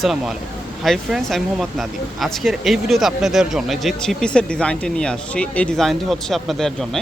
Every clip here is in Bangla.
আসসালামু আলাইকুম। হাই ফ্রেন্ডস আমি মোহাম্মদ নাদিম আজকের এই ভিডিওতে আপনাদের জন্য যে থ্রি পিসের ডিজাইনটি নিয়ে আসছি, এই ডিজাইনটি হচ্ছে আপনাদের জন্য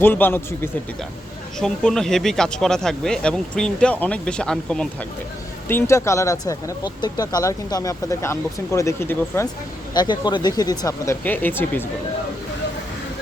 গোলবানো থ্রি পিসের ডিজাইন সম্পূর্ণ হেভি কাজ করা থাকবে এবং প্রিন্টটা অনেক বেশি আনকমন থাকবে। তিনটা কালার আছে এখানে। প্রত্যেকটা কালার কিন্তু আমি আপনাদেরকে আনবক্সিং করে দেখিয়ে দিব ফ্রেন্ডস এক এক করে দেখিয়ে দিচ্ছি আপনাদেরকে এই থ্রি পিসগুলো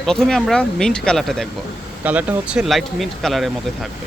প্রথমে আমরা মিন্ট কালারটা দেখব। কালারটা হচ্ছে লাইট মিন্ট কালারের মধ্যে থাকবে।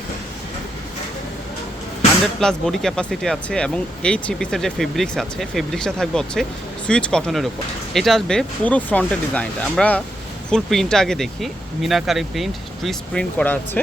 হান্ড্রেড প্লাস বডি ক্যাপাসিটি আছে এবং এই থ্রি পিসের যে ফেব্রিক্স আছে, ফেব্রিক্সটা থাকবে হচ্ছে সুইচ কটনের উপর। এটা আসবে পুরো ফ্রন্টের ডিজাইনটা। আমরা ফুল প্রিন্টটা আগে দেখি। মিনাকারি প্রিন্ট, ট্রিস প্রিন্ট করা আছে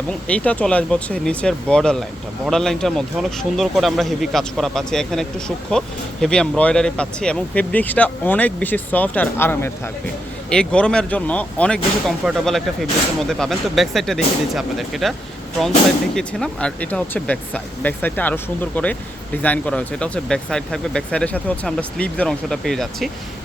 এবং এইটা চলে আসবে হচ্ছে নিচের বর্ডার লাইনটা বর্ডার লাইনটার মধ্যে অনেক সুন্দর করে আমরা হেভি কাজ করা পাচ্ছি। এখানে একটু সূক্ষ্ম হেভি এমব্রয়ডারি পাচ্ছি এবং ফেব্রিক্সটা অনেক বেশি সফট আর আরামের থাকবে। এই গরমের জন্য অনেক বেশি কমফোর্টেবল একটা ফেব্রিক্সের মধ্যে পাবেন। তো ব্যাক সাইডটা দেখিয়ে দিচ্ছি আপনাদেরকে এটা। ফ্রন্ট সাইড দেখিয়েছিলাম, আর এটা হচ্ছে ব্যাক সাইড ব্যাক সাইডটা আরও সুন্দর করে ডিজাইন করা হয়েছে। এটা হচ্ছে ব্যাক সাইড থাকবে। ব্যাক সাইডের সাথে হচ্ছে আমরা স্লিভসের অংশটা পেয়ে যাচ্ছি।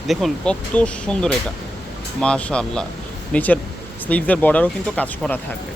দেখুন, কত সুন্দর এটা। মাশাল্লাহ নিচের স্লিভসের বর্ডারও কিন্তু কাজ করা থাকবে।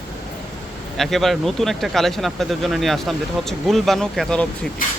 একেবারে নতুন একটা কালেকশন আপনাদের জন্য নিয়ে আসলাম, যেটা হচ্ছে গুলবানো ক্যাটালগ পিস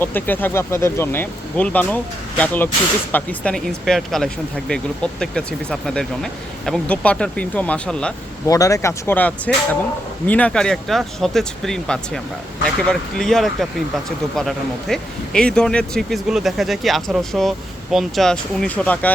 প্রত্যেকটা থাকবে আপনাদের জন্য। Gulbanu catalogue three piece Pakistani inspired collection থাকবে এগুলো প্রত্যেকটা থ্রি পিস আপনাদের জন্য। এবং দোপাটার প্রিন্টও মাসাল্লাহ বর্ডারে কাজ করা আছে এবং মিনাকারি একটা সতেজ প্রিন্ট পাচ্ছি আমরা। একেবারে ক্লিয়ার একটা প্রিন্ট পাচ্ছি দোপাটাটার মধ্যে। এই ধরনের থ্রি পিসগুলো দেখা যায় কি আঠারোশো পঞ্চাশ, উনিশশো টাকা,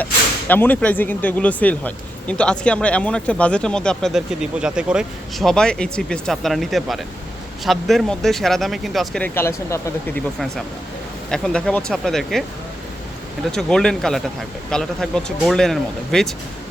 এমনই প্রাইসে কিন্তু এগুলো সেল হয়। কিন্তু আজকে আমরা এমন একটা বাজেটের মধ্যে আপনাদেরকে দিব যাতে করে সবাই এই থ্রি পিসটা আপনারা নিতে পারেন। সাধ্যের মধ্যে সেরা দামে কিন্তু আজকের এই কালেকশনটা আপনাদেরকে দিব ফ্রেন্ডস আমরা। এখন দেখা হচ্ছে আপনাদেরকে, এটা হচ্ছে গোল্ডেন কালারটা থাকবে। কালারটা থাকবে হচ্ছে গোল্ডেনের মধ্যে ভেজ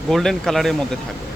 গোল্ডেন কালারের মধ্যে থাকবে।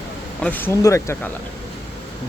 অনেক সুন্দর একটা কালার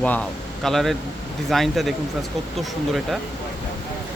ওয়াও কালারের ডিজাইনটা দেখুন ফ্রেন্ডস কত সুন্দর এটা।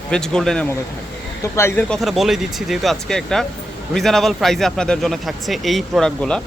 ভেজ গোল্ডেনের মধ্যে থাকবে। তো প্রাইজের কথাটা বলেই দিচ্ছি, যেহেতু আজকে একটা রিজনেবল প্রাইসে আপনাদের জন্য থাকছে এই প্রোডাক্টগুলো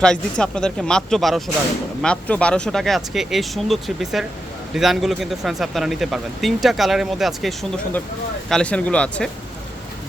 প্রাইস দিচ্ছে আপনাদেরকে মাত্র বারোশো টাকা করে। মাত্র বারোশো টাকায় আজকে এই সুন্দর থ্রি পিসের ডিজাইনগুলো কিন্তু ফ্রেন্ডস আপনারা নিতে পারবেন। তিনটা কালারের মধ্যে আজকে সুন্দর সুন্দর কালেকশনগুলো আছে।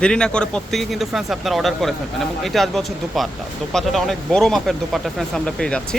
দেরি না করে প্রত্যেকে কিন্তু ফ্রেন্ডস আপনারা অর্ডার করে ফেলবেন এবং এটা আসবে হচ্ছে দোপাট্টা। দোপাট্টাটা অনেক বড় মাপের দোপাট্টা ফ্রেন্ডস আমরা পেয়ে যাচ্ছি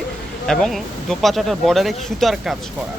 এবং দোপাট্টাটার বর্ডারে সুতার কাজ করা।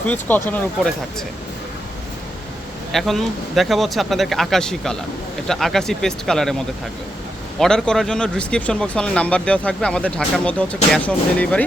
সুইচ কটনের উপরে থাকছে। এখন দেখাবো হচ্ছে আপনাদেরকে আকাশি কালার। এটা আকাশি পেস্ট কালারের মধ্যে থাকবে। অর্ডার করার জন্য ডিসক্রিপশন বক্স অনলাইন নাম্বার দেওয়া থাকবে। আমাদের ঢাকার মধ্যে হচ্ছে ক্যাশ অন ডেলিভারি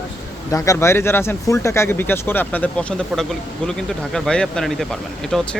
ঢাকার বাইরে যারা আছেন ফুল টাকা আগে বিকাশ করে আপনাদের পছন্দের প্রোডাক্টগুলো কিন্তু ঢাকার বাইরে আপনারা নিতে পারবেন। এটা হচ্ছে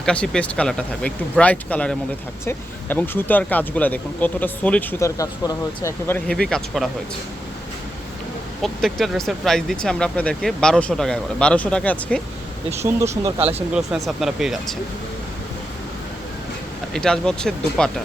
আকাশি পেস্ট কালারটা থাকবে, একটু ব্রাইট কালারের মধ্যে থাকছে। এবং সুতার কাজগুলো দেখুন, কতটা সলিড সুতার কাজ করা হয়েছে, একেবারে হেভি কাজ করা হয়েছে। প্রত্যেকটা ড্রেসের প্রাইস দিচ্ছি আমরা আপনাদেরকে বারোশো টাকা করে। বারোশো টাকা আজকে এই সুন্দর সুন্দর কালেকশনগুলো ফ্রেন্ডস আপনারা পেয়ে যাচ্ছেন। এটা আসবে হচ্ছে দোপাটা।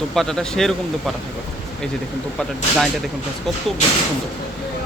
দোপাটাটা সেরকম দোপাটা থাকবে। এই যে দেখুন দোপাটার ডিজাইনটা দেখুন কত বেশি সুন্দর।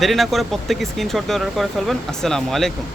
দেরি না করে প্রত্যেক স্ক্রিনশট দিয়ে অর্ডার করে ফেলবেন। আসসালামু আলাইকুম।